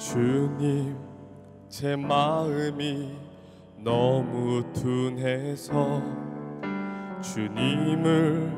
주님 제 마음이 너무 둔해서 주님을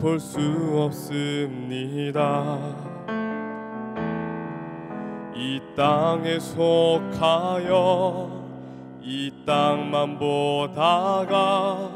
볼 수 없습니다. 이 땅에 속하여 이 땅만 보다가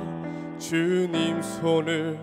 주님 손을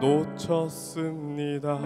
놓쳤습니다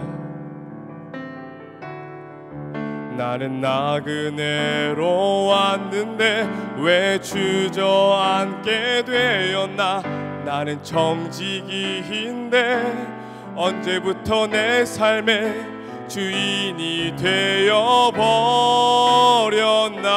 나는 나그네로 왔는데 왜 주저앉게 되었나? 나는 정직이인데 언제부터 내 삶의 주인이 되어 버렸나?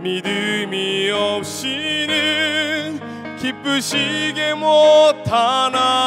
믿음이 없이는 기쁘시게 못하나니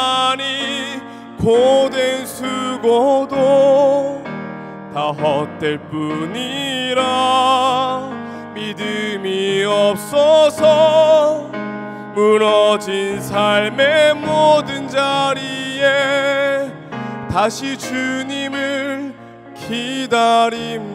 고된 수고도 다 헛될 뿐이라 믿음이 없어서 무너진 삶의 모든 자리에 다시 주님을 기다립니다.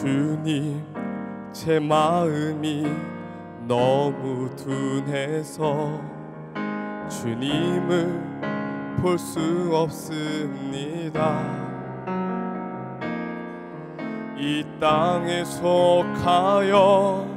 주님 제 마음이 너무 둔해서 주님을 볼 수 없습니다. 이 땅에 속하여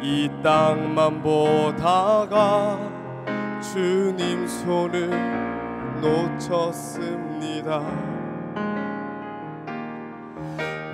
이 땅만 보다가 주님 손을 놓쳤습니다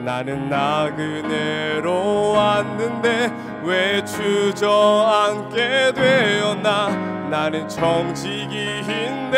나는 나그네로 왔는데 왜 주저앉게 되었나? 나는 정직이인데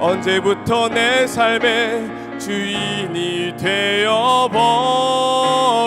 언제부터 내 삶의 주인이 되어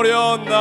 버렸나?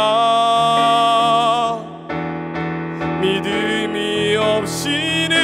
믿음이 없이는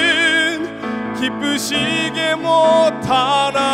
기쁘시게 못하나니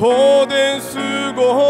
고된 수고도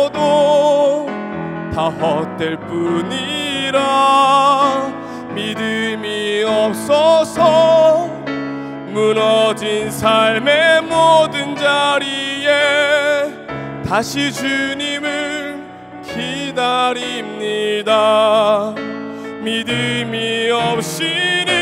다 헛될 뿐이라 믿음이 없어서 무너진 삶의 모든 자리에 다시 주님을 기다립니다. 믿음이 없이는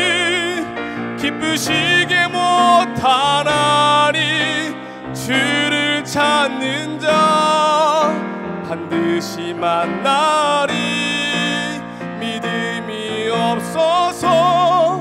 기쁘시게 못하나니 주를 찾는 자 반드시 만나리 믿음이 없어서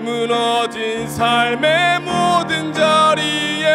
무너진 삶의 모든 자리에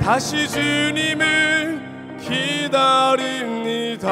다시 주님을 기다립니다.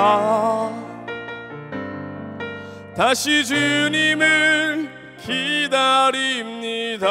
다시 주님을 기다립니다.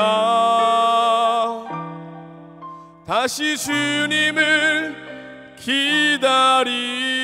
다시 주님을 기다립니다.